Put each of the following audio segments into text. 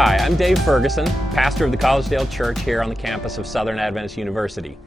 Hi, I'm Dave Ferguson, pastor of the Collegedale Church here on the campus of Southern Adventist University.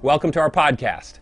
Welcome to our podcast.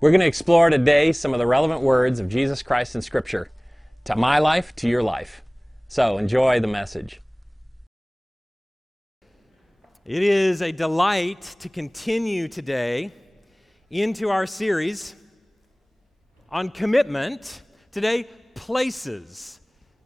We're going to explore today some of the relevant words of Jesus Christ in Scripture to my life, to your life. So enjoy the message. It is a delight to continue today into our series on commitment. Today, places.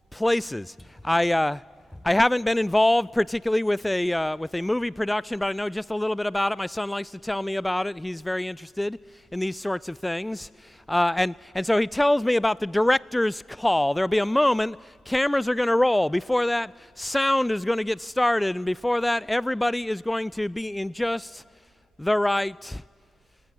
Places. I, uh, I haven't been involved particularly with a, uh, with a movie production, but I know just a little bit about it. My son likes to tell me about it. He's very interested in these sorts of things. Uh, and, and so he tells me about the director's call. There'll be a moment, cameras are going to roll. Before that, sound is going to get started. And before that, everybody is going to be in just the right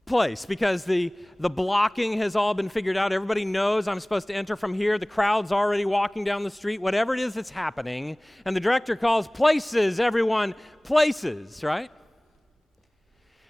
place because the, the blocking has all been figured out. Everybody knows I'm supposed to enter from here. The crowd's already walking down the street, whatever it is that's happening. And the director calls places, everyone, places, right?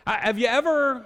Uh, have you ever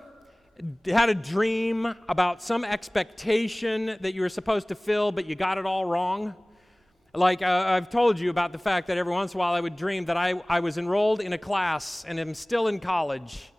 had a dream about some expectation that you were supposed to fill, but you got it all wrong? Like uh, I've told you about the fact that every once in a while I would dream that I, I was enrolled in a class and am still in college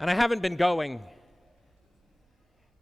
and I haven't been going.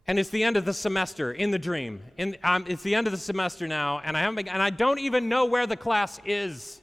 And it's the end of the semester in the dream. In, um, it's the end of the semester now, and I haven't been, and I don't even know where the class is.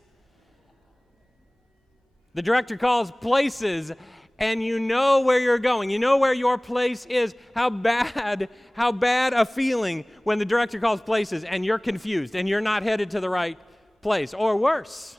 The director calls places, and you know where you're going. You know where your place is. How bad, how bad a feeling when the director calls places and you're confused and you're not headed to the right place. Or worse,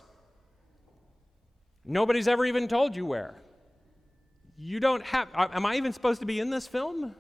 nobody's ever even told you where. You don't have, am I even supposed to be in this film?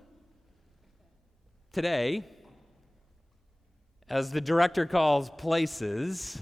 Today, as the director calls places,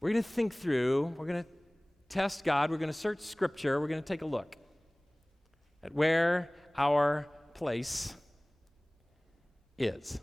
we're going to think through, we're going to test God, we're going to search Scripture, we're going to take a look at where our place is.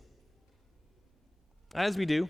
As we do,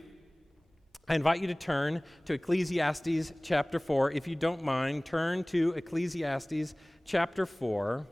I invite you to turn to Ecclesiastes chapter 4. If you don't mind, turn to Ecclesiastes chapter 4.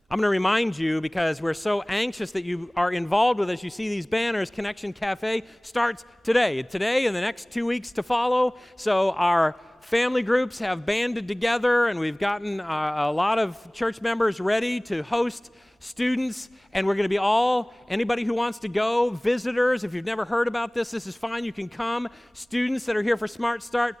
I'm going to remind you because we're so anxious that you are involved with us. You see these banners. Connection Cafe starts today. Today and the next two weeks to follow. So our family groups have banded together, and we've gotten uh, a lot of church members ready to host students, and we're going to be all, anybody who wants to go, visitors, if you've never heard about this, this is fine. You can come. Students that are here for Smart Start,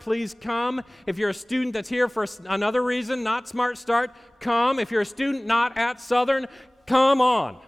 please come. If you're a student that's here for another reason, not Smart Start, come. If you're a student not at Southern, come on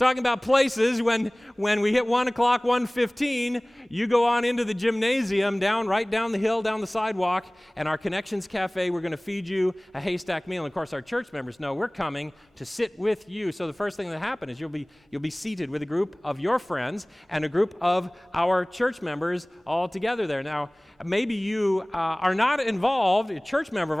talking about places when when we hit 1 o'clock 1.15 you go on into the gymnasium down right down the hill down the sidewalk and our connections cafe we're going to feed you a haystack meal. And of course our church members know we're coming to sit with you. So the first thing that happens is you'll be you'll be seated with a group of your friends and a group of our church members all together there. Now maybe you uh, are not involved a church member of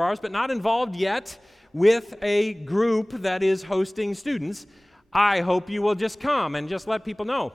ours but not involved yet with a group that is hosting students I hope you will just come and just let people know.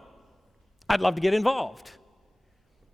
I'd love to get involved.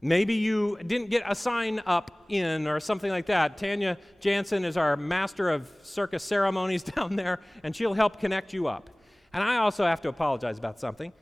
Maybe you didn't get a sign up in or something like that. Tanya Jansen is our master of circus ceremonies down there, and she'll help connect you up. And I also have to apologize about something.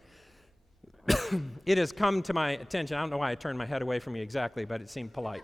it has come to my attention. I don't know why I turned my head away from you exactly, but it seemed polite.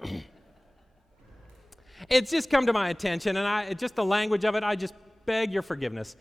it's just come to my attention, and I, just the language of it, I just beg your forgiveness.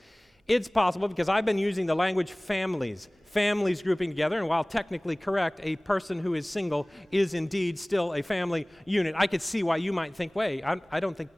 It's possible because I've been using the language families, families grouping together, and while technically correct, a person who is single is indeed still a family unit. I could see why you might think, wait, I, I don't think,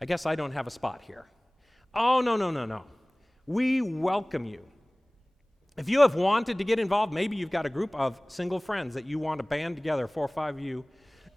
I guess I don't have a spot here. Oh, no, no, no, no. We welcome you. If you have wanted to get involved, maybe you've got a group of single friends that you want to band together, four or five of you,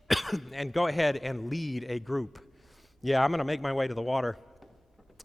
and go ahead and lead a group. Yeah, I'm going to make my way to the water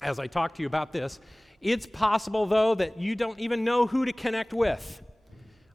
as I talk to you about this. It's possible, though, that you don't even know who to connect with.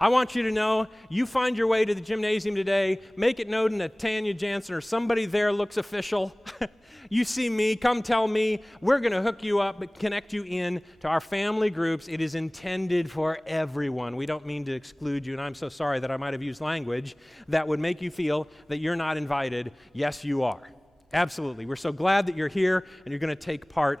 I want you to know you find your way to the gymnasium today, make it known that Tanya Jansen or somebody there looks official. you see me, come tell me. We're going to hook you up, connect you in to our family groups. It is intended for everyone. We don't mean to exclude you, and I'm so sorry that I might have used language that would make you feel that you're not invited. Yes, you are. Absolutely. We're so glad that you're here and you're going to take part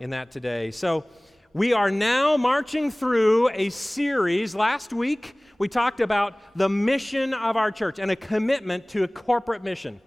in that today. So, we are now marching through a series. Last week, we talked about the mission of our church and a commitment to a corporate mission.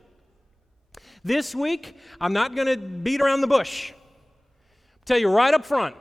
This week, I'm not going to beat around the bush. I'll tell you right up front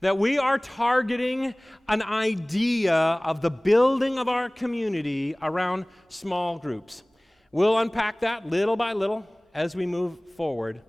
that we are targeting an idea of the building of our community around small groups. We'll unpack that little by little as we move forward.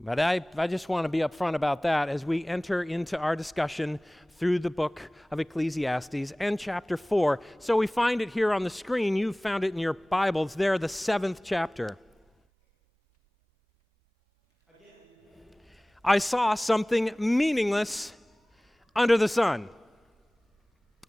But I, I just want to be upfront about that as we enter into our discussion through the book of Ecclesiastes and chapter 4. So we find it here on the screen. You've found it in your Bibles there, the seventh chapter. I saw something meaningless under the sun.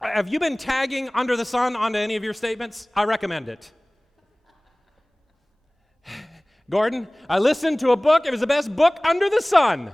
Have you been tagging under the sun onto any of your statements? I recommend it. Gordon, I listened to a book. It was the best book under the sun.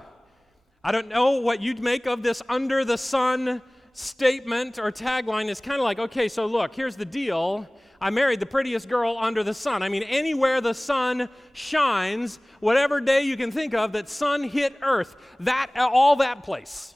I don't know what you'd make of this under the sun statement or tagline. It's kind of like, okay, so look, here's the deal. I married the prettiest girl under the sun. I mean, anywhere the sun shines, whatever day you can think of that sun hit earth, that all that place.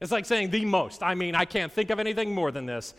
It's like saying the most. I mean, I can't think of anything more than this.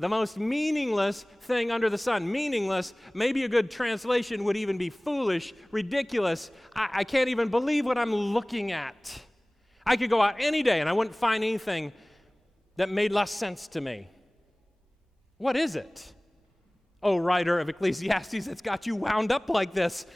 The most meaningless thing under the sun. Meaningless, maybe a good translation would even be foolish, ridiculous. I, I can't even believe what I'm looking at. I could go out any day and I wouldn't find anything that made less sense to me. What is it? Oh, writer of Ecclesiastes, it's got you wound up like this.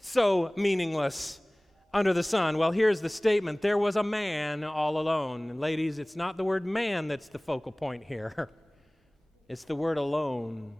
So meaningless under the sun? Well, here's the statement there was a man all alone. And ladies, it's not the word man that's the focal point here, it's the word alone.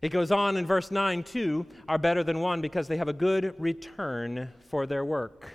It goes on in verse 9, two are better than one because they have a good return for their work.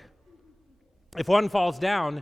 If one falls down,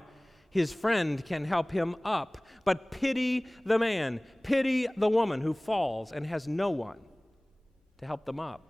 his friend can help him up. But pity the man, pity the woman who falls and has no one to help them up.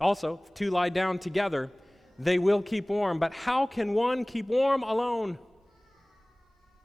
Also, if two lie down together, they will keep warm. But how can one keep warm alone?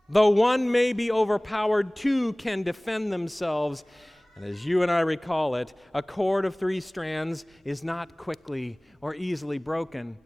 Though one may be overpowered, two can defend themselves. And as you and I recall it, a cord of three strands is not quickly or easily broken.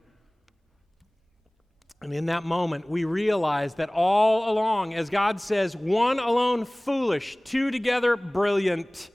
And in that moment, we realize that all along, as God says, one alone foolish, two together brilliant.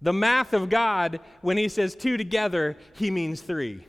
The math of God, when He says two together, He means three.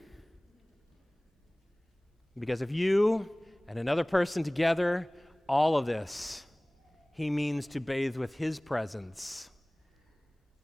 Because if you and another person together, all of this, He means to bathe with His presence,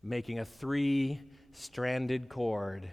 making a three stranded cord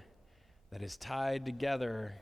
that is tied together.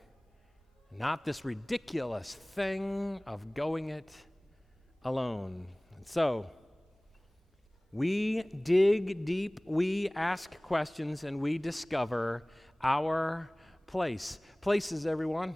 Not this ridiculous thing of going it alone. And so, we dig deep, we ask questions, and we discover our place. Places, everyone.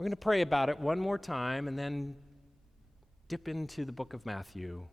We're going to pray about it one more time and then dip into the book of Matthew.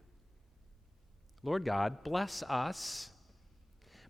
Lord God, bless us.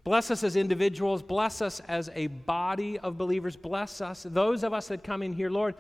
Bless us as individuals. Bless us as a body of believers. Bless us, those of us that come in here, Lord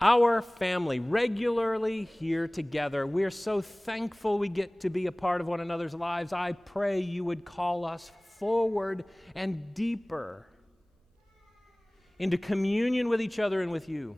our family regularly here together. We're so thankful we get to be a part of one another's lives. I pray you would call us forward and deeper into communion with each other and with you.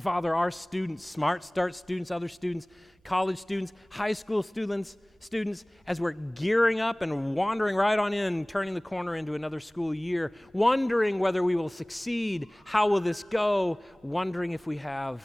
Father, our students, Smart Start students, other students, college students, high school students, students, as we're gearing up and wandering right on in, turning the corner into another school year, wondering whether we will succeed, how will this go, wondering if we have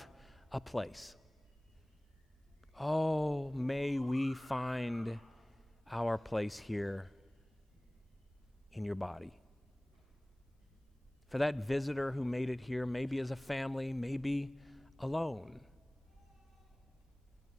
a place. Oh, may we find our place here in your body. For that visitor who made it here, maybe as a family, maybe alone.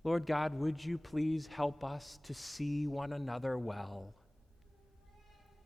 Lord God, would you please help us to see one another well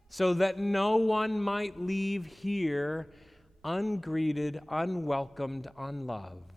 so that no one might leave here ungreeted, unwelcomed, unloved?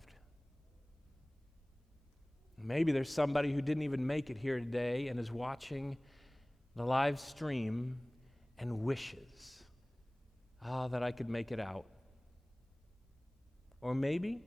Maybe there's somebody who didn't even make it here today and is watching the live stream and wishes, ah, that I could make it out. Or maybe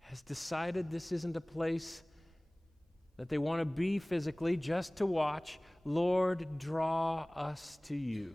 has decided this isn't a place that they want to be physically just to watch, Lord, draw us to you.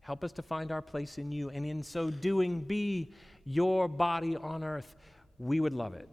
Help us to find our place in you, and in so doing, be your body on earth, we would love it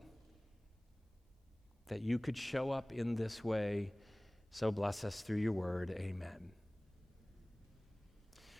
that you could show up in this way. So bless us through your word. Amen.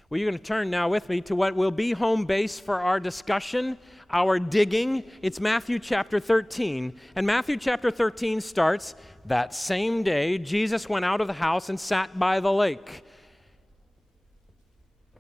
Well, you're going to turn now with me to what will be home base for our discussion, our digging. It's Matthew chapter 13. And Matthew chapter 13 starts that same day, Jesus went out of the house and sat by the lake.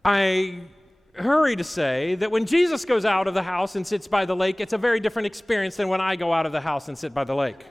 I hurry to say that when Jesus goes out of the house and sits by the lake, it's a very different experience than when I go out of the house and sit by the lake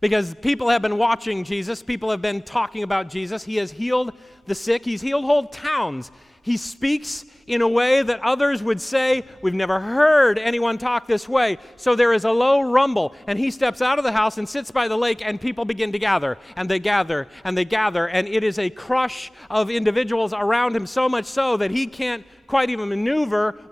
because people have been watching Jesus, people have been talking about Jesus. He has healed the sick, he's healed whole towns. He speaks in a way that others would say, We've never heard anyone talk this way. So there is a low rumble, and he steps out of the house and sits by the lake, and people begin to gather, and they gather, and they gather, and it is a crush of individuals around him, so much so that he can't quite even maneuver,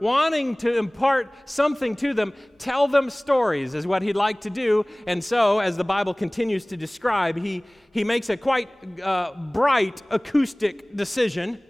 wanting to impart something to them, tell them stories is what he'd like to do. And so, as the Bible continues to describe, he, he makes a quite uh, bright acoustic decision.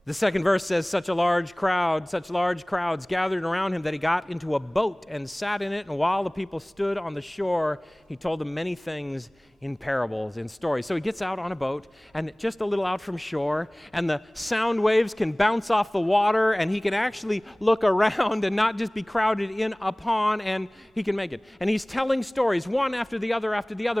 The second verse says, Such a large crowd, such large crowds gathered around him that he got into a boat and sat in it. And while the people stood on the shore, he told them many things in parables, in stories. So he gets out on a boat and just a little out from shore, and the sound waves can bounce off the water, and he can actually look around and not just be crowded in upon, and he can make it. And he's telling stories, one after the other after the other.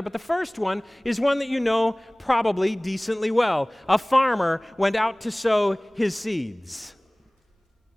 But the first one is one that you know probably decently well. A farmer went out to sow his seeds.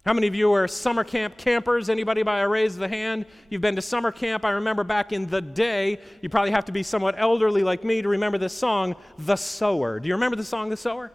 How many of you are summer camp campers? Anybody by a raise of the hand? You've been to summer camp. I remember back in the day, you probably have to be somewhat elderly like me to remember this song, The Sower. Do you remember the song, The Sower?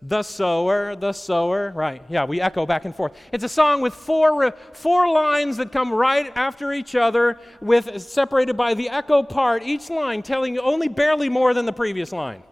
The sower, the sower. Right. Yeah, we echo back and forth. It's a song with four, four lines that come right after each other, with separated by the echo part, each line telling you only barely more than the previous line.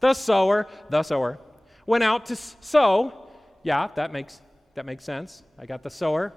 The sower, the sower, went out to sow yeah, that makes, that makes sense. I got the sower.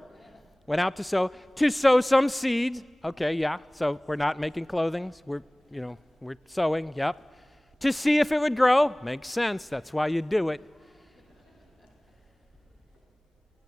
Went out to sow, to sow some seed. Okay, yeah. So we're not making clothing. We're, you know, we're sowing. Yep. To see if it would grow. Makes sense. That's why you do it.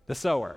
The sower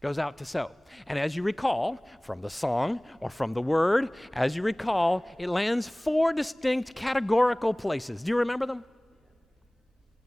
goes out to sow. And as you recall from the song or from the word, as you recall, it lands four distinct categorical places. Do you remember them?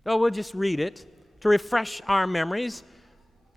Oh, we'll just read it to refresh our memories.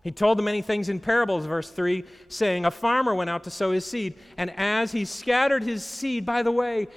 He told them many things in parables, verse 3, saying, A farmer went out to sow his seed, and as he scattered his seed, by the way,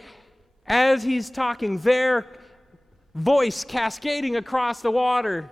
as he's talking, their voice cascading across the water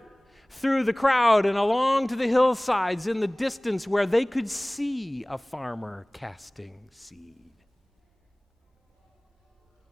through the crowd and along to the hillsides in the distance where they could see a farmer casting seed.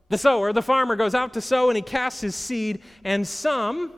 The sower, the farmer, goes out to sow and he casts his seed, and some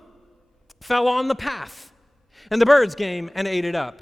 fell on the path, and the birds came and ate it up.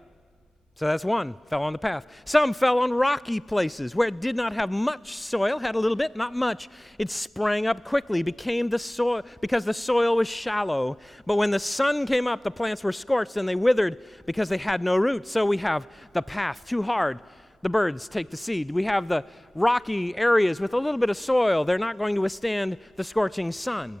So that's one, fell on the path. Some fell on rocky places where it did not have much soil, had a little bit, not much. It sprang up quickly, became the soil because the soil was shallow. But when the sun came up, the plants were scorched and they withered because they had no root. So we have the path, too hard. The birds take the seed. We have the rocky areas with a little bit of soil. They're not going to withstand the scorching sun.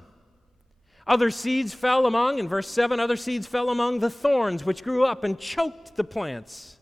Other seeds fell among, in verse 7, other seeds fell among the thorns, which grew up and choked the plants.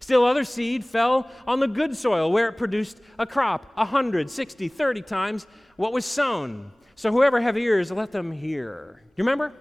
Still, other seed fell on the good soil, where it produced a crop, a hundred, sixty, thirty times what was sown. So whoever have ears, let them hear. You remember?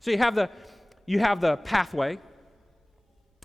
So you have the, you have the pathway,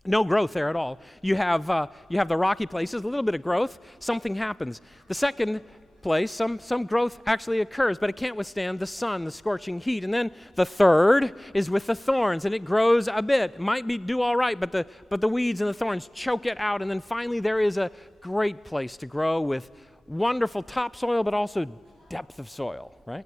no growth there at all. You have, uh, you have the rocky places, a little bit of growth, something happens. The second place, some, some growth actually occurs, but it can't withstand the sun, the scorching heat. And then the third is with the thorns, and it grows a bit. It might be, do all right, but the, but the weeds and the thorns choke it out. And then finally, there is a great place to grow with wonderful topsoil, but also depth of soil, right?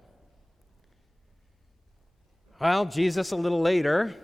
Well, Jesus, a little later,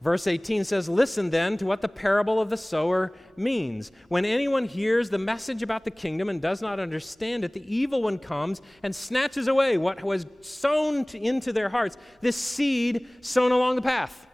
Verse 18 says, Listen then to what the parable of the sower means. When anyone hears the message about the kingdom and does not understand it, the evil one comes and snatches away what was sown into their hearts, this seed sown along the path.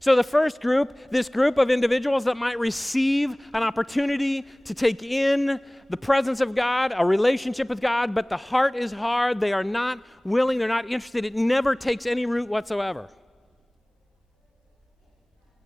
So, the first group, this group of individuals that might receive an opportunity to take in the presence of God, a relationship with God, but the heart is hard, they are not willing, they're not interested, it never takes any root whatsoever.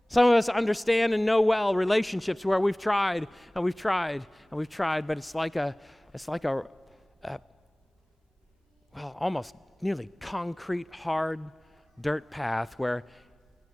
Some of us understand and know well relationships where we've tried and we've tried and we've tried, but it's like a, it's like a, a well, almost nearly concrete, hard dirt path where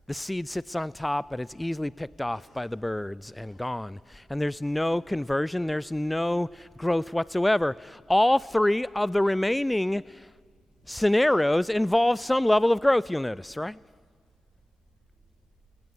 the seed sits on top, but it's easily picked off by the birds and gone. And there's no conversion, there's no growth whatsoever. All three of the remaining scenarios involve some level of growth, you'll notice, right?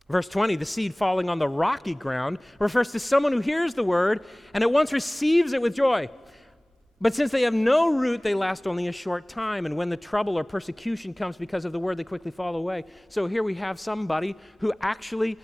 Verse 20, the seed falling on the rocky ground refers to someone who hears the word and at once receives it with joy. But since they have no root, they last only a short time. And when the trouble or persecution comes because of the word, they quickly fall away. So here we have somebody who actually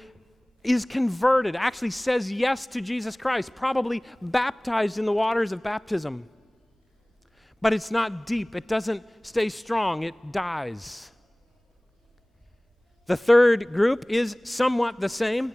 is converted, actually says yes to Jesus Christ, probably baptized in the waters of baptism. But it's not deep, it doesn't stay strong, it dies. The third group is somewhat the same.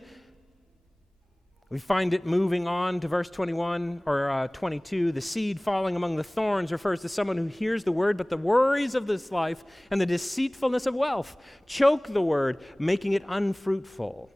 We find it moving on to verse 21 or uh, 22. The seed falling among the thorns refers to someone who hears the word, but the worries of this life and the deceitfulness of wealth choke the word, making it unfruitful.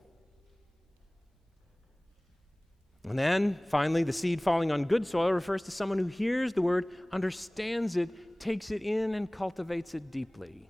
And then, finally, the seed falling on good soil refers to someone who hears the word, understands it, takes it in, and cultivates it deeply.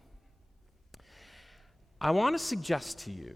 I want to suggest to you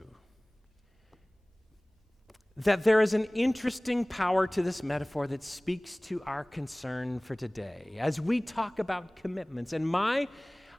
that there is an interesting power to this metaphor that speaks to our concern for today. As we talk about commitments, and my,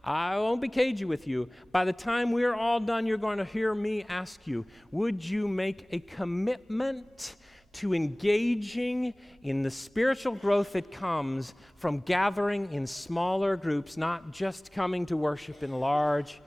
I won't be cagey with you, by the time we're all done, you're going to hear me ask you, would you make a commitment? To engaging in the spiritual growth that comes from gathering in smaller groups, not just coming to worship in large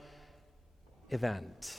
event.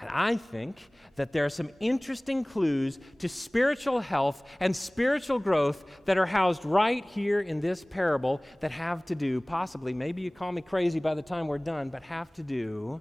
And I think that there are some interesting clues to spiritual health and spiritual growth that are housed right here in this parable that have to do, possibly, maybe you call me crazy by the time we're done, but have to do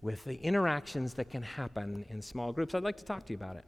with the interactions that can happen in small groups. I'd like to talk to you about it.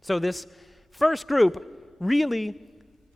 So, this first group really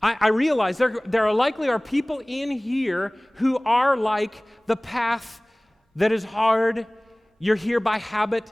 I, I, realize there, there are likely are people in here who are like the path that is hard. You're here by habit.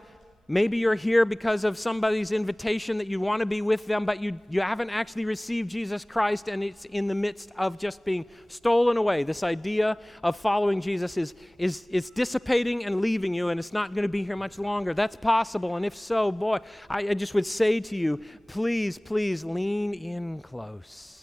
Maybe you're here because of somebody's invitation that you want to be with them, but you, you haven't actually received Jesus Christ, and it's in the midst of just being stolen away. This idea of following Jesus is, is, is dissipating and leaving you, and it's not going to be here much longer. That's possible, and if so, boy, I, I just would say to you please, please lean in close.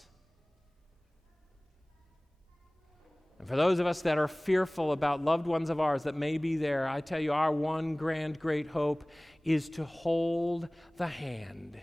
And for those of us that are fearful about loved ones of ours that may be there, I tell you, our one grand great hope is to hold the hand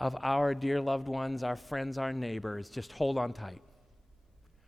of our dear loved ones, our friends, our neighbors. Just hold on tight.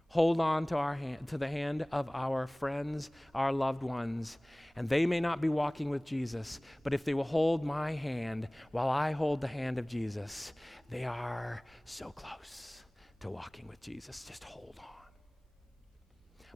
Hold on to, our hand, to the hand of our friends, our loved ones. And they may not be walking with Jesus, but if they will hold my hand while I hold the hand of Jesus, they are so close to walking with Jesus. Just hold on.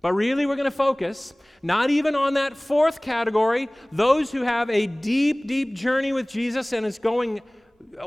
But really, we're going to focus not even on that fourth category, those who have a deep, deep journey with Jesus and it's going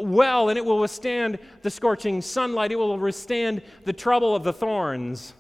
well and it will withstand the scorching sunlight, it will withstand the trouble of the thorns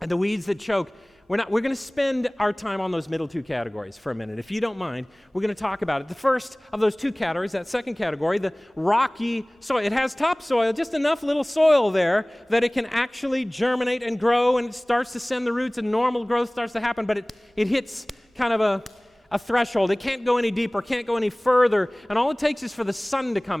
and the weeds that choke. We're, not, we're going to spend our time on those middle two categories for a minute. If you don't mind, we're going to talk about it. The first of those two categories, that second category, the rocky soil, it has topsoil, just enough little soil there that it can actually germinate and grow and it starts to send the roots and normal growth starts to happen, but it, it hits kind of a, a threshold. It can't go any deeper, can't go any further, and all it takes is for the sun to come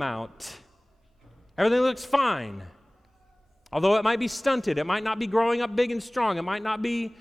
out. Everything looks fine. Although it might be stunted, it might not be growing up big and strong, it might not be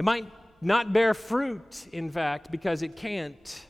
it might not bear fruit, in fact, because it can't.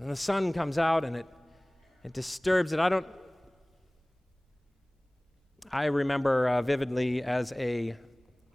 And the sun comes out and it, it disturbs it. I don't. I remember uh, vividly as a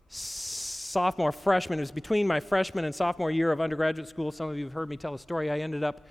sophomore freshman, it was between my freshman and sophomore year of undergraduate school. Some of you have heard me tell a story. I ended up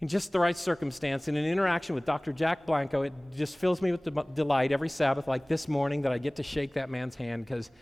in just the right circumstance, in an interaction with Dr. Jack Blanco, it just fills me with delight every Sabbath, like this morning, that I get to shake that man's hand because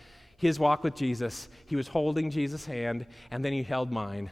his walk with Jesus, he was holding Jesus' hand, and then he held mine.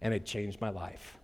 And it changed my life.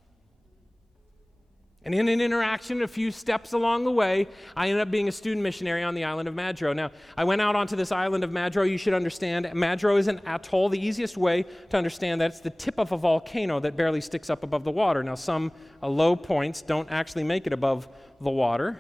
And in an interaction, a few steps along the way, I ended up being a student missionary on the island of Majuro. Now, I went out onto this island of Majuro. You should understand, Majuro is an atoll. The easiest way to understand that it's the tip of a volcano that barely sticks up above the water. Now, some uh, low points don't actually make it above the water.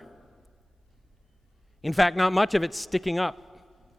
In fact, not much of it's sticking up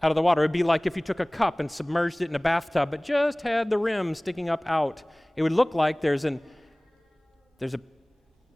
out of the water. It'd be like if you took a cup and submerged it in a bathtub, but just had the rim sticking up out. It would look like there's an there's a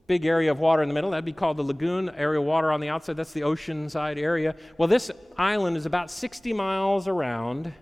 big area of water in the middle. That'd be called the lagoon. Area of water on the outside, that's the ocean side area. Well, this island is about 60 miles around,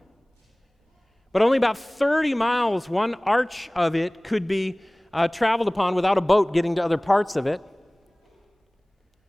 but only about 30 miles, one arch of it, could be uh, traveled upon without a boat getting to other parts of it.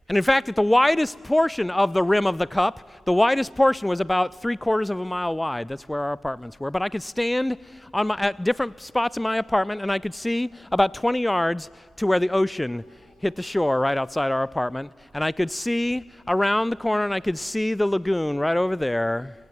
And in fact, at the widest portion of the rim of the cup, the widest portion was about three quarters of a mile wide. That's where our apartments were. But I could stand on my, at different spots in my apartment and I could see about 20 yards to where the ocean hit the shore right outside our apartment. And I could see around the corner and I could see the lagoon right over there,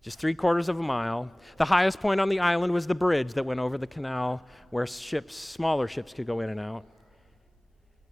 just three quarters of a mile. The highest point on the island was the bridge that went over the canal where ships, smaller ships, could go in and out.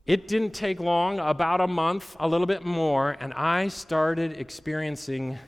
It didn't take long, about a month, a little bit more, and I started experiencing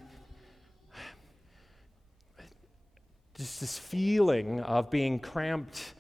just this feeling of being cramped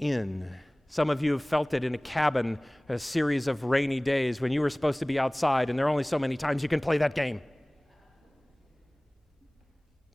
in. Some of you have felt it in a cabin, a series of rainy days when you were supposed to be outside, and there are only so many times you can play that game.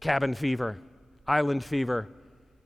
Cabin fever, island fever,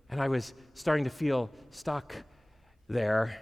and I was starting to feel stuck there.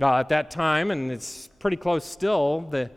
Uh, at that time, and it's pretty close still, the,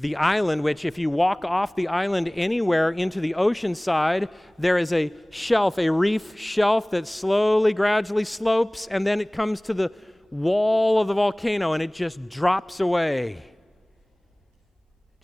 the island, which, if you walk off the island anywhere into the ocean side, there is a shelf, a reef shelf that slowly, gradually slopes, and then it comes to the wall of the volcano and it just drops away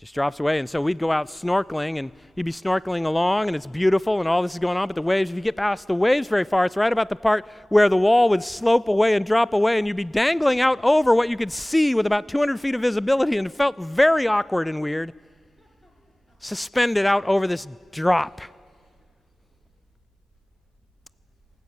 just drops away. And so we'd go out snorkeling, and you'd be snorkeling along, and it's beautiful, and all this is going on. But the waves, if you get past the waves very far, it's right about the part where the wall would slope away and drop away, and you'd be dangling out over what you could see with about 200 feet of visibility, and it felt very awkward and weird. Suspended out over this drop.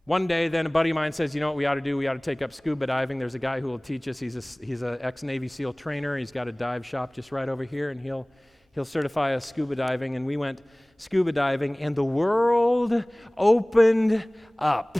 One day, then a buddy of mine says, You know what we ought to do? We ought to take up scuba diving. There's a guy who will teach us. He's, a, he's an ex Navy SEAL trainer. He's got a dive shop just right over here, and he'll, he'll certify us scuba diving. And we went scuba diving, and the world opened up.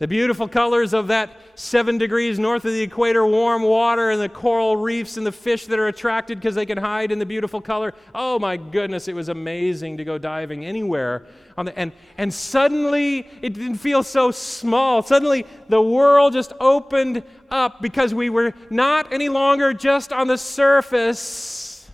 The beautiful colors of that seven degrees north of the equator warm water and the coral reefs and the fish that are attracted because they can hide in the beautiful color. Oh my goodness, it was amazing to go diving anywhere. On the, and, and suddenly it didn't feel so small. Suddenly the world just opened up because we were not any longer just on the surface,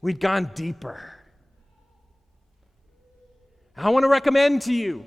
we'd gone deeper. I want to recommend to you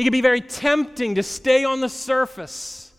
it can be very tempting to stay on the surface.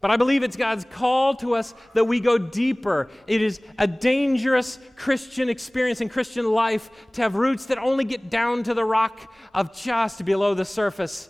But I believe it's God's call to us that we go deeper. It is a dangerous Christian experience and Christian life to have roots that only get down to the rock of just below the surface.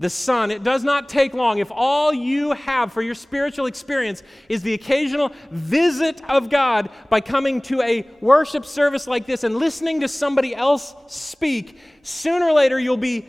The sun, it does not take long. If all you have for your spiritual experience is the occasional visit of God by coming to a worship service like this and listening to somebody else speak, sooner or later you'll be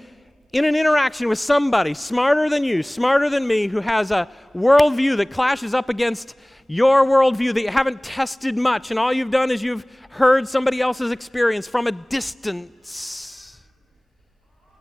in an interaction with somebody smarter than you, smarter than me, who has a worldview that clashes up against your worldview that you haven't tested much, and all you've done is you've heard somebody else's experience from a distance.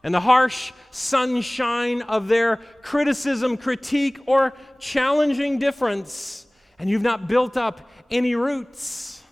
And the harsh sunshine of their criticism, critique, or challenging difference, and you've not built up any roots.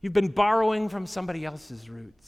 You've been borrowing from somebody else's roots.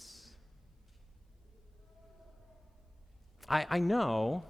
I, I know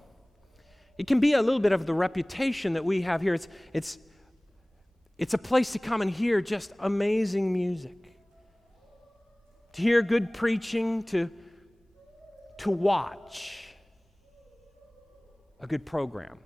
it can be a little bit of the reputation that we have here. It's, it's, it's a place to come and hear just amazing music, to hear good preaching, to, to watch a good program.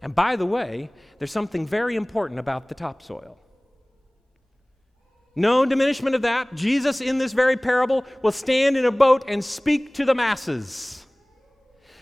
And by the way, there's something very important about the topsoil. No diminishment of that. Jesus, in this very parable, will stand in a boat and speak to the masses.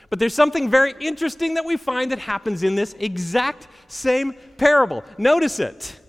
But there's something very interesting that we find that happens in this exact same parable. Notice it.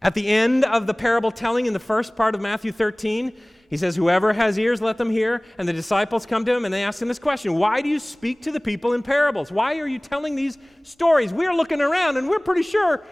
At the end of the parable telling in the first part of Matthew 13, He says, Whoever has ears, let them hear. And the disciples come to him and they ask him this question Why do you speak to the people in parables? Why are you telling these stories? We're looking around and we're pretty sure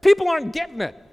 people aren't getting it.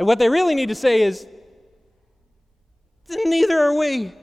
And what they really need to say is, Neither are we.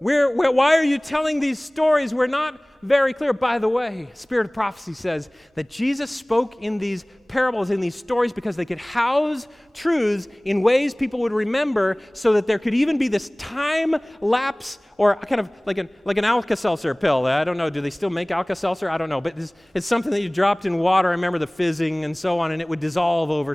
We're, we're, why are you telling these stories? We're not very clear. By the way, Spirit of Prophecy says that Jesus spoke in these parables, in these stories, because they could house truths in ways people would remember so that there could even be this time lapse or kind of like an, like an Alka Seltzer pill. I don't know, do they still make Alka Seltzer? I don't know. But it's, it's something that you dropped in water. I remember the fizzing and so on, and it would dissolve over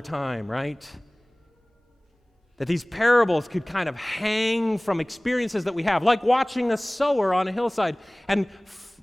time, right? That these parables could kind of hang from experiences that we have, like watching a sower on a hillside and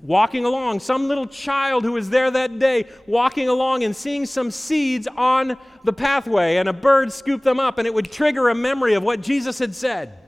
walking along, some little child who was there that day, walking along and seeing some seeds on the pathway, and a bird scooped them up, and it would trigger a memory of what Jesus had said.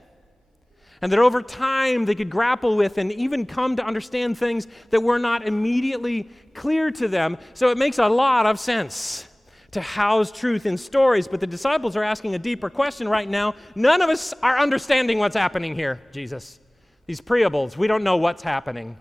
And that over time they could grapple with and even come to understand things that were not immediately clear to them. So it makes a lot of sense to house truth in stories, but the disciples are asking a deeper question right now. None of us are understanding what's happening here, Jesus. These preables, we don't know what's happening.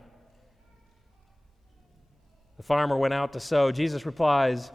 The farmer went out to sow. Jesus replies,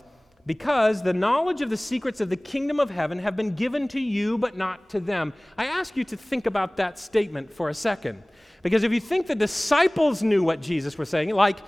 Because the knowledge of the secrets of the kingdom of heaven have been given to you, but not to them. I ask you to think about that statement for a second. Because if you think the disciples knew what Jesus was saying, like,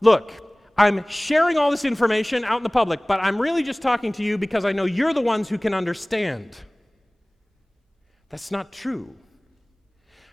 look, I'm sharing all this information out in the public, but I'm really just talking to you because I know you're the ones who can understand. That's not true.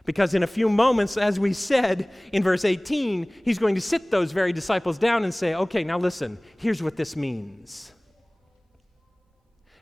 Because in a few moments, as we said in verse 18, he's going to sit those very disciples down and say, okay, now listen, here's what this means.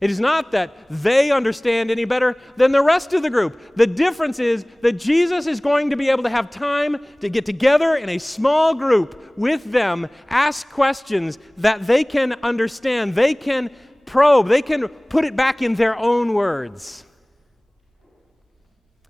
It is not that they understand any better than the rest of the group. The difference is that Jesus is going to be able to have time to get together in a small group with them, ask questions that they can understand, they can probe, they can put it back in their own words.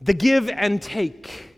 The give and take.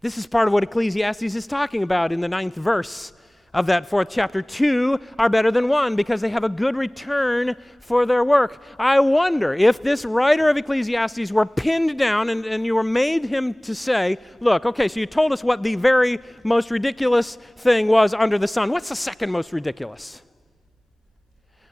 This is part of what Ecclesiastes is talking about in the ninth verse of that fourth chapter. Two are better than one because they have a good return for their work. I wonder if this writer of Ecclesiastes were pinned down and, and you were made him to say, Look, okay, so you told us what the very most ridiculous thing was under the sun. What's the second most ridiculous?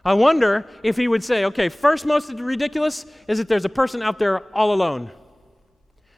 I wonder if he would say, okay, first most ridiculous is that there's a person out there all alone.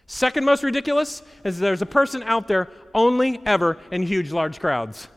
Second most ridiculous is there's a person out there only ever in huge, large crowds.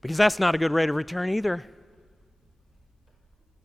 Because that's not a good rate of return either.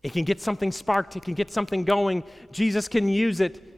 It can get something sparked, it can get something going. Jesus can use it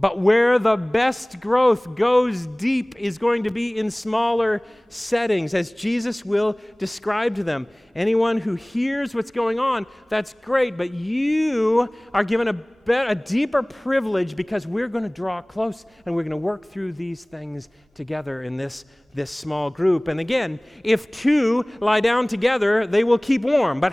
but where the best growth goes deep is going to be in smaller settings, as Jesus will describe to them. Anyone who hears what's going on, that's great, but you are given a, a deeper privilege because we're going to draw close and we're going to work through these things together in this, this small group. And again, if two lie down together, they will keep warm. But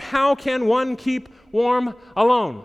how can one keep warm alone?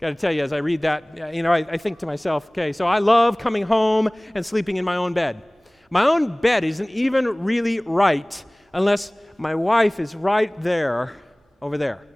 Got to tell you, as I read that, you know, I, I, think to myself, okay, so I love coming home and sleeping in my own bed. My own bed isn't even really right unless my wife is right there, over there.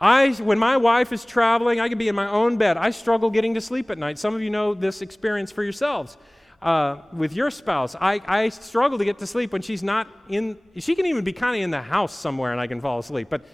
I, when my wife is traveling, I can be in my own bed. I struggle getting to sleep at night. Some of you know this experience for yourselves. Uh, with your spouse, I, I struggle to get to sleep when she's not in, she can even be kind of in the house somewhere and I can fall asleep. But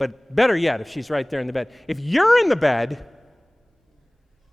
but better yet, if she's right there in the bed. If you're in the bed,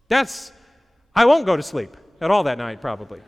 that's, I won't go to sleep at all that night, probably.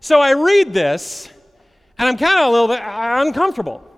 so I read this, and I'm kind of a little bit uncomfortable.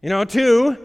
You know, two,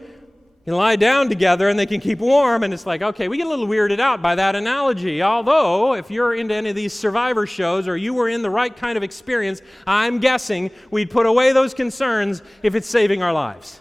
can lie down together and they can keep warm. And it's like, okay, we get a little weirded out by that analogy. Although, if you're into any of these survivor shows or you were in the right kind of experience, I'm guessing we'd put away those concerns if it's saving our lives.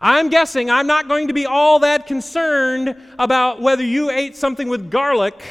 I'm guessing I'm not going to be all that concerned about whether you ate something with garlic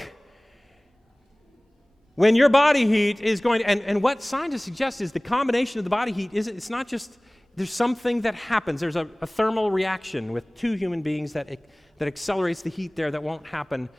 when your body heat is going to, and, and what scientists suggest is the combination of the body heat is it's not just there's something that happens. There's a, a thermal reaction with two human beings that, that accelerates the heat there that won't happen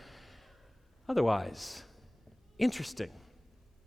otherwise. Interesting.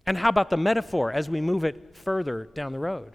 And how about the metaphor as we move it further down the road?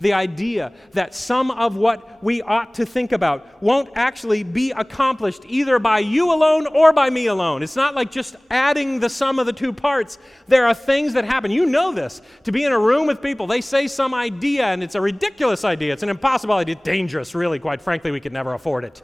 The idea that some of what we ought to think about won't actually be accomplished either by you alone or by me alone. It's not like just adding the sum of the two parts. There are things that happen. You know this. To be in a room with people, they say some idea and it's a ridiculous idea. It's an impossible idea. Dangerous, really. Quite frankly, we could never afford it.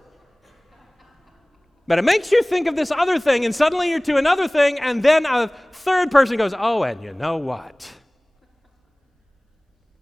But it makes you think of this other thing, and suddenly you're to another thing, and then a third person goes, Oh, and you know what?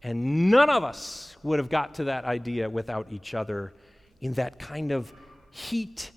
And none of us would have got to that idea without each other in that kind of heat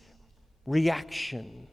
reaction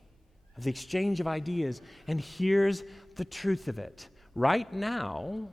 of the exchange of ideas. And here's the truth of it right now,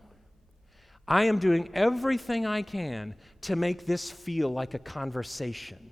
I am doing everything I can to make this feel like a conversation.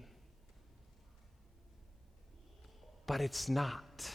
But it's not.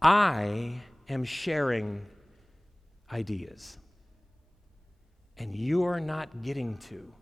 I am sharing ideas and you're not getting to.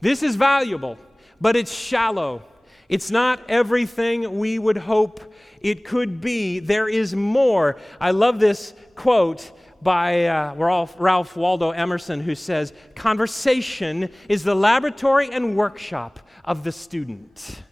This is valuable, but it's shallow. It's not everything we would hope it could be. There is more. I love this quote by uh, Ralph, Ralph Waldo Emerson, who says, Conversation is the laboratory and workshop of the student.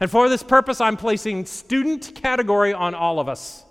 And for this purpose, I'm placing student category on all of us.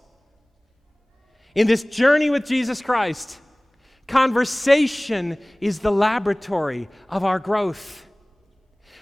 In this journey with Jesus Christ, Conversation is the laboratory of our growth.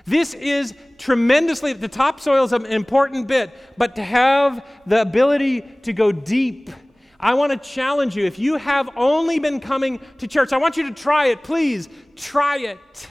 This is tremendously, the topsoil is an important bit, but to have the ability to go deep, I want to challenge you. If you have only been coming to church, I want you to try it. Please try it.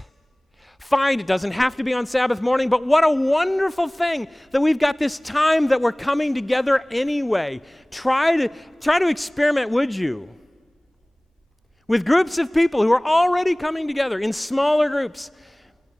Find it doesn't have to be on Sabbath morning, but what a wonderful thing that we've got this time that we're coming together anyway. Try to try to experiment, would you? With groups of people who are already coming together in smaller groups.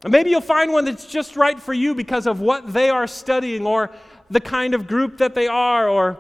Maybe you'll find one that's just right for you because of what they are studying or the kind of group that they are or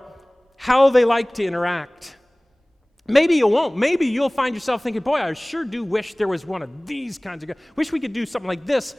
how they like to interact. Maybe you won't. Maybe you'll find yourself thinking, boy, I sure do wish there was one of these kinds of guys. Wish we could do something like this.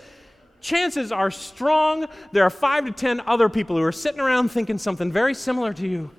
Chances are strong there are five to ten other people who are sitting around thinking something very similar to you.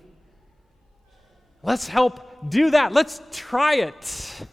Let's help do that. Let's try it.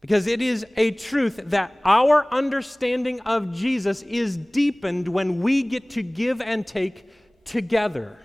Because it is a truth that our understanding of Jesus is deepened when we get to give and take together.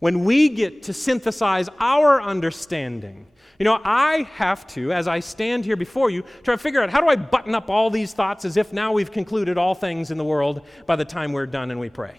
When we get to synthesize our understanding. You know, I have to, as I stand here before you, try to figure out how do I button up all these thoughts as if now we've concluded all things in the world by the time we're done and we pray.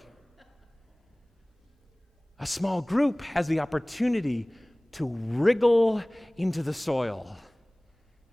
A small group has the opportunity to wriggle into the soil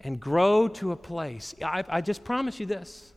and grow to a place. I, I, just promise you this.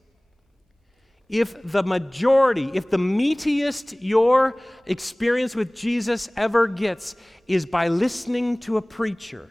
If the majority, if the meatiest your experience with Jesus ever gets is by listening to a preacher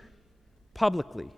publicly,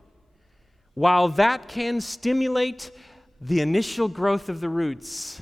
while that can stimulate the initial growth of the roots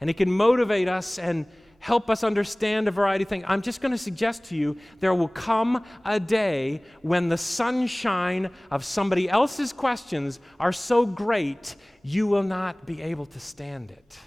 and it can motivate us and help us understand a variety of things. I'm just going to suggest to you there will come a day when the sunshine of somebody else's questions are so great you will not be able to stand it.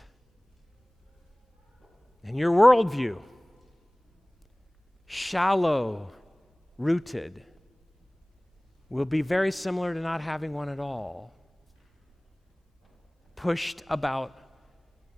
And your worldview, shallow rooted, will be very similar to not having one at all, pushed about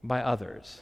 by others.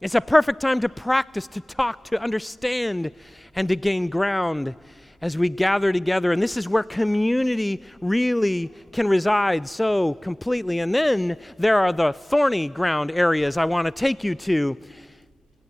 It's a perfect time to practice, to talk, to understand, and to gain ground as we gather together. And this is where community really can reside so completely. And then there are the thorny ground areas I want to take you to.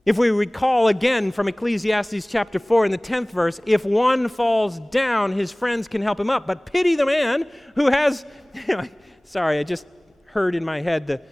If we recall again from Ecclesiastes chapter 4 in the 10th verse, if one falls down, his friends can help him up. But pity the man who has, sorry, I just heard in my head the,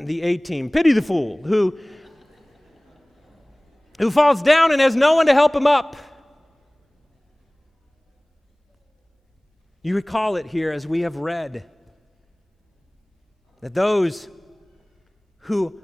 the A team. Pity the fool who who falls down and has no one to help him up. You recall it here as we have read that those who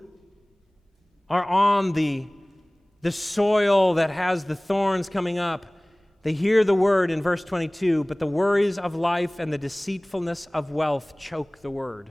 are on the, the soil that has the thorns coming up, They hear the word in verse 22, but the worries of life and the deceitfulness of wealth choke the word.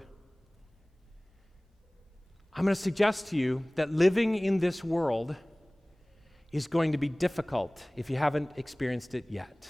I'm going to suggest to you that living in this world is going to be difficult if you haven't experienced it yet.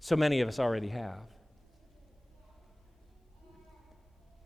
So many of us already have.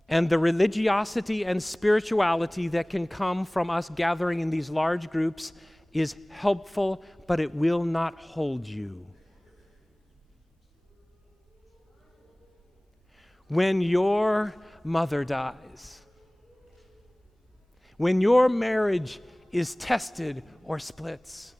And the religiosity and spirituality that can come from us gathering in these large groups is helpful, but it will not hold you. When your mother dies, when your marriage is tested or splits,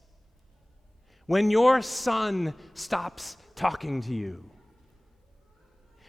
when your son stops talking to you,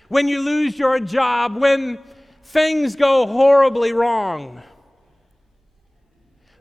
when you lose your job, when things go horribly wrong,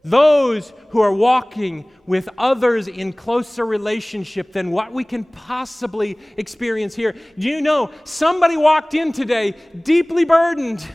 those who are walking with others in closer relationship than what we can possibly experience here. Do you know somebody walked in today deeply burdened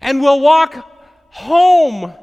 and will walk home,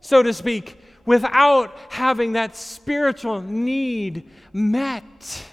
so to speak, without having that spiritual need met?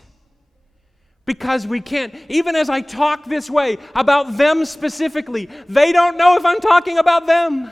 Because we can't, even as I talk this way about them specifically, they don't know if I'm talking about them.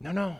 No, no.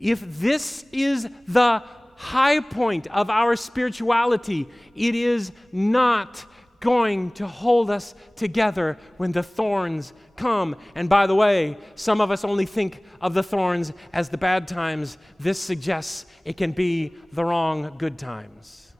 If this is the high point of our spirituality, it is not going to hold us together when the thorns come. And by the way, some of us only think of the thorns as the bad times. This suggests it can be the wrong good times.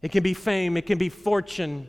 It can be fame, it can be fortune,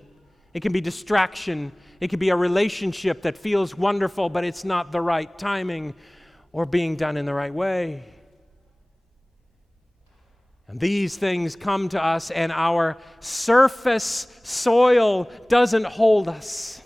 it can be distraction, it can be a relationship that feels wonderful, but it's not the right timing or being done in the right way. And these things come to us, and our surface soil doesn't hold us.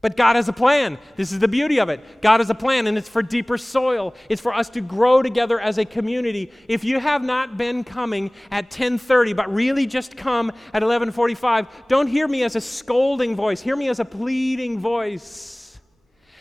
But God has a plan. This is the beauty of it. God has a plan, and it's for deeper soil. It's for us to grow together as a community. If you have not been coming at 10:30, but really just come at 11:45, don't hear me as a scolding voice. Hear me as a pleading voice.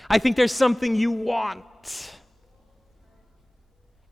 I think there's something you want,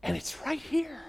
and it's right here.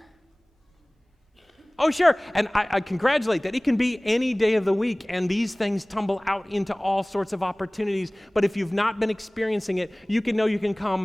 Oh, sure. And I, I, congratulate that. It can be any day of the week, and these things tumble out into all sorts of opportunities. But if you've not been experiencing it, you can know you can come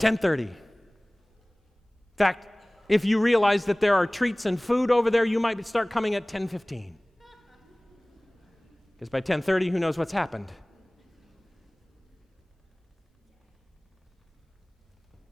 1030. In fact, if you realize that there are treats and food over there, you might start coming at 1015. Because by 1030, who knows what's happened?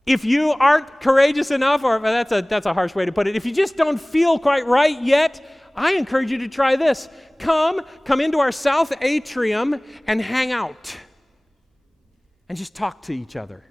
If you aren't courageous enough, or that's a, that's a harsh way to put it, if you just don't feel quite right yet, I encourage you to try this. Come, come into our south atrium and hang out and just talk to each other.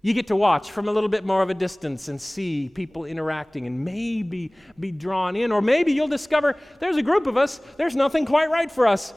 You get to watch from a little bit more of a distance and see people interacting and maybe be drawn in, or maybe you'll discover there's a group of us, there's nothing quite right for us.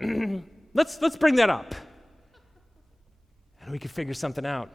let's, let's bring that up we could figure something out.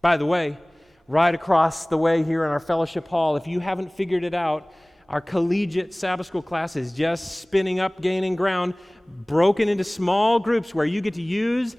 By the way, right across the way here in our fellowship hall, if you haven't figured it out, our collegiate Sabbath school class is just spinning up, gaining ground, broken into small groups where you get to use,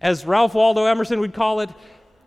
as Ralph Waldo Emerson would call it,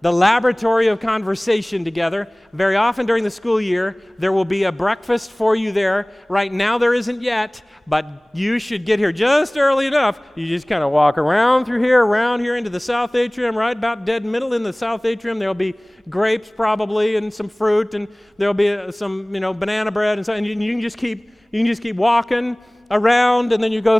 the laboratory of conversation together. Very often during the school year, there will be a breakfast for you there. Right now, there isn't yet, but you should get here just early enough. You just kind of walk around through here, around here into the south atrium, right about dead middle in the south atrium. There'll be grapes probably and some fruit, and there'll be uh, some you know banana bread and so. And you, you can just keep you can just keep walking around, and then you go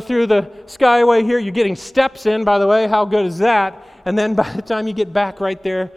through the skyway here. You're getting steps in, by the way. How good is that? and then by the time you get back right there,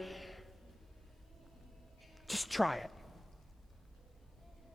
just try it.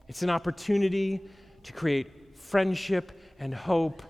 It's an opportunity to create friendship and hope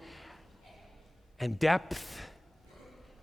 and depth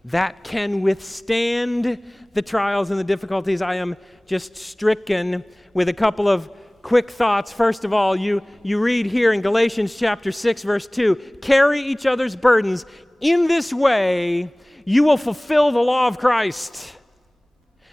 that can withstand the trials and the difficulties. I am just stricken with a couple of quick thoughts. First of all, you, you read here in Galatians chapter 6, verse 2 carry each other's burdens. In this way, you will fulfill the law of Christ.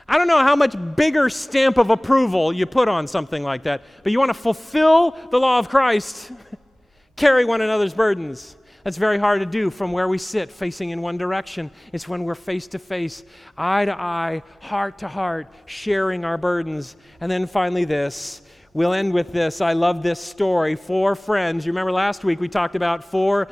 I don't know how much bigger stamp of approval you put on something like that, but you want to fulfill the law of Christ, carry one another's burdens. That's very hard to do from where we sit, facing in one direction. It's when we're face to face, eye to eye, heart to heart, sharing our burdens. And then finally, this. We'll end with this. I love this story. Four friends. You remember last week we talked about four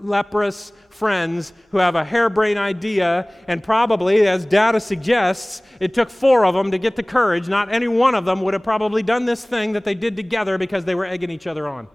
leprous friends who have a harebrained idea, and probably, as data suggests, it took four of them to get the courage. Not any one of them would have probably done this thing that they did together because they were egging each other on.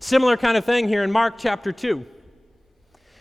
Similar kind of thing here in Mark chapter 2.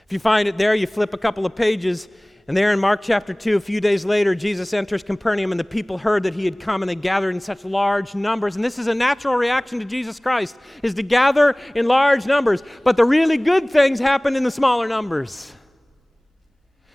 If you find it there, you flip a couple of pages, and there in Mark chapter 2, a few days later, Jesus enters Capernaum, and the people heard that he had come, and they gathered in such large numbers. And this is a natural reaction to Jesus Christ, is to gather in large numbers. But the really good things happen in the smaller numbers.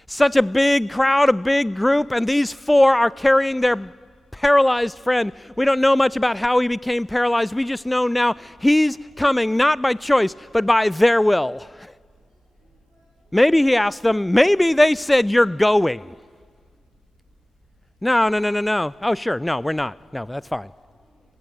Such a big crowd, a big group, and these four are carrying their paralyzed friend. We don't know much about how he became paralyzed. We just know now he's coming not by choice, but by their will. Maybe he asked them, maybe they said, You're going. No, no, no, no, no. Oh, sure. No, we're not. No, that's fine.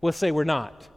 We'll say we're not.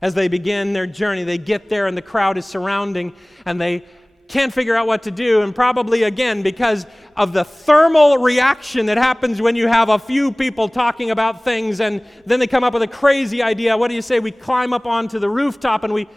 As they begin their journey, they get there and the crowd is surrounding and they can't figure out what to do, and probably again because of the thermal reaction that happens when you have a few people talking about things, and then they come up with a crazy idea. What do you say? We climb up onto the rooftop and we,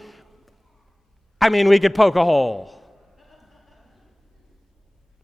I mean, we could poke a hole.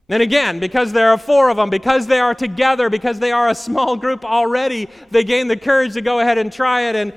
And again, because there are four of them, because they are together, because they are a small group already, they gain the courage to go ahead and try it. And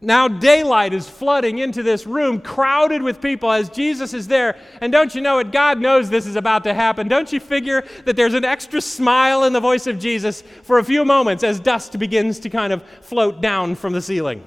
now daylight is flooding into this room, crowded with people as Jesus is there. And don't you know it? God knows this is about to happen. Don't you figure that there's an extra smile in the voice of Jesus for a few moments as dust begins to kind of float down from the ceiling?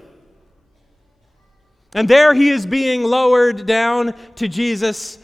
And there he is being lowered down to Jesus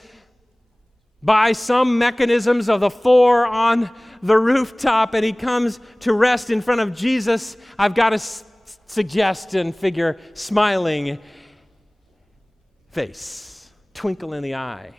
by some mechanisms of the four on the rooftop, and he comes to rest in front of Jesus. I've got to suggest and figure smiling face, twinkle in the eye.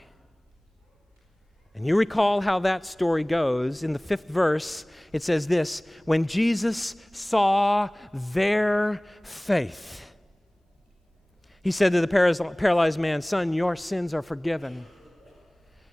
And you recall how that story goes. In the fifth verse, it says this When Jesus saw their faith, he said to the paralyzed man, Son, your sins are forgiven.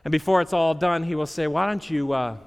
And before it's all done, he will say, Why don't you, uh,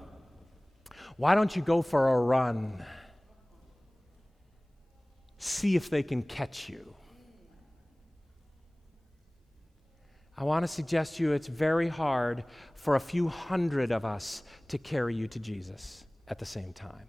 why don't you go for a run? see if they can catch you. I want to suggest to you it's very hard for a few hundred of us to carry you to Jesus at the same time.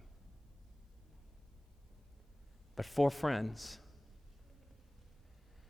But for friends,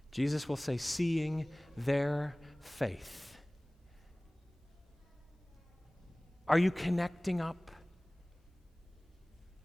Jesus will say, seeing their faith. Are you connecting up?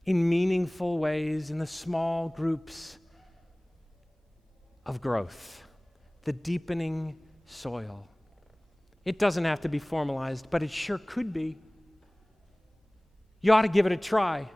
in meaningful ways in the small groups of growth, the deepening soil. It doesn't have to be formalized, but it sure could be. You ought to give it a try.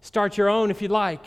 Start your own if you'd like.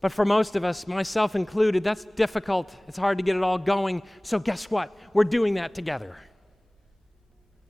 But for most of us, myself included, that's difficult. It's hard to get it all going. So, guess what? We're doing that together.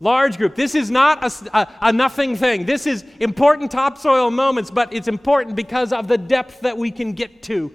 Large group. This is not a, a, a, nothing thing. This is important topsoil moments, but it's important because of the depth that we can get to.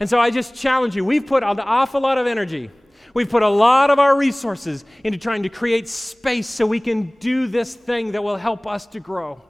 And so I just challenge you. We've put an awful lot of energy. We've put a lot of our resources into trying to create space so we can do this thing that will help us to grow.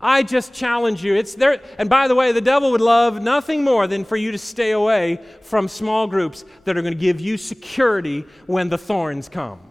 I just challenge you. It's there. And by the way, the devil would love nothing more than for you to stay away from small groups that are going to give you security when the thorns come.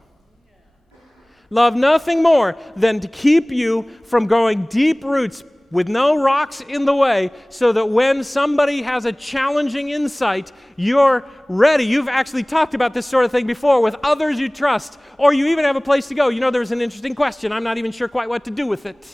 Love nothing more than to keep you from growing deep roots with no rocks in the way, so that when somebody has a challenging insight, you're ready. You've actually talked about this sort of thing before with others you trust, or you even have a place to go. You know, there's an interesting question. I'm not even sure quite what to do with it.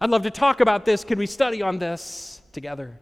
I'd love to talk about this. Could we study on this together?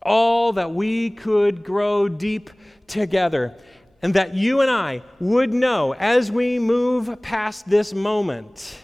All that we could grow deep together and that you and I would know as we move past this moment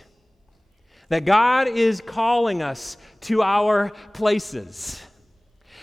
that God is calling us to our places.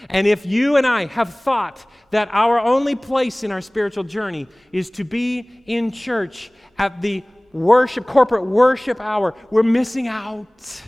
And if you and I have thought that our only place in our spiritual journey is to be in church at the worship, corporate worship hour, we're missing out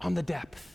on the depth.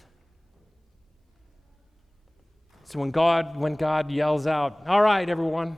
So when God, when God yells out, All right, everyone,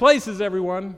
Places, everyone.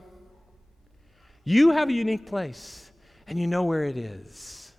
You have a unique place, and you know where it is.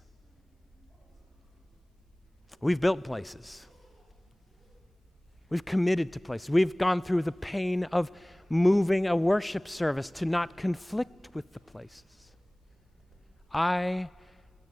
We've built places. We've committed to places. We've gone through the pain of moving a worship service to not conflict with the places. I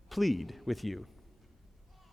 plead with you.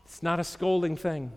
It's not a scolding thing.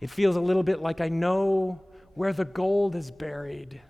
It feels a little bit like I know where the gold is buried.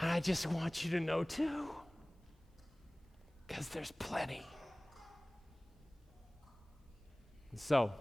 And I just want you to know too, because there's plenty. And so,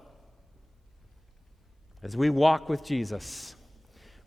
as we walk with Jesus,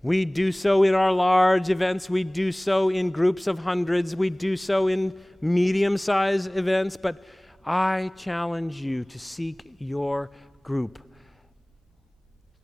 we do so in our large events, we do so in groups of hundreds, we do so in medium sized events, but I challenge you to seek your group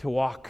to walk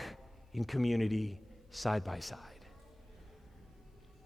in community side by side.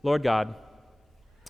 Lord God,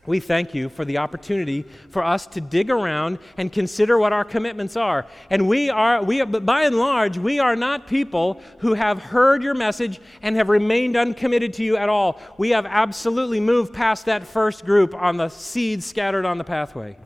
we thank you for the opportunity for us to dig around and consider what our commitments are. And we are, we, by and large, we are not people who have heard your message and have remained uncommitted to you at all. We have absolutely moved past that first group on the seeds scattered on the pathway.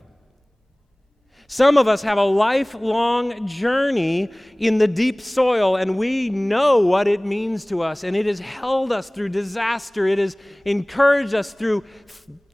Some of us have a lifelong journey in the deep soil, and we know what it means to us. And it has held us through disaster, it has encouraged us through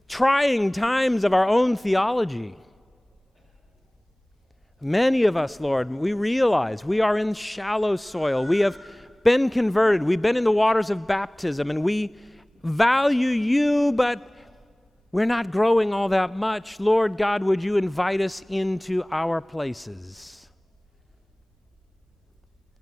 trying times of our own theology. Many of us, Lord, we realize we are in shallow soil. We have been converted. We've been in the waters of baptism, and we value you, but we're not growing all that much. Lord God, would you invite us into our places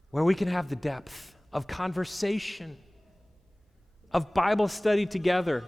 where we can have the depth of conversation, of Bible study together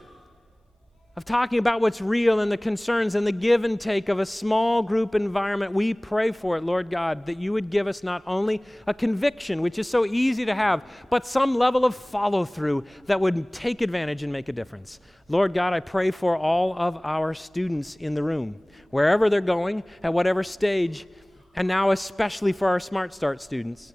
of talking about what's real and the concerns and the give and take of a small group environment. We pray for it, Lord God, that you would give us not only a conviction, which is so easy to have, but some level of follow through that would take advantage and make a difference. Lord God, I pray for all of our students in the room, wherever they're going, at whatever stage, and now especially for our Smart Start students.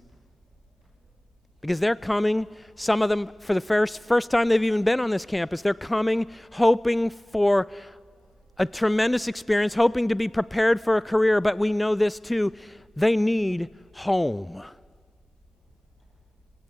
Because they're coming, some of them for the first, first time they've even been on this campus, they're coming hoping for a tremendous experience, hoping to be prepared for a career, but we know this too they need home.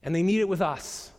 And they need it with us.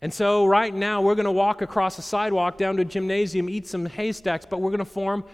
And so, right now, we're going to walk across a sidewalk down to a gymnasium, eat some haystacks, but we're going to form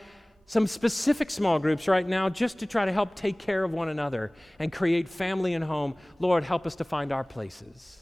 some specific small groups right now just to try to help take care of one another and create family and home. Lord, help us to find our places.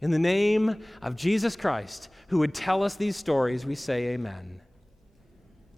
In the name of Jesus Christ, who would tell us these stories, we say amen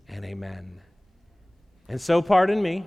and amen. And so, pardon me,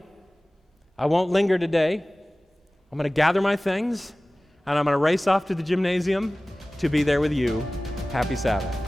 I won't linger today. I'm going to gather my things and I'm going to race off to the gymnasium to be there with you. Happy Sabbath.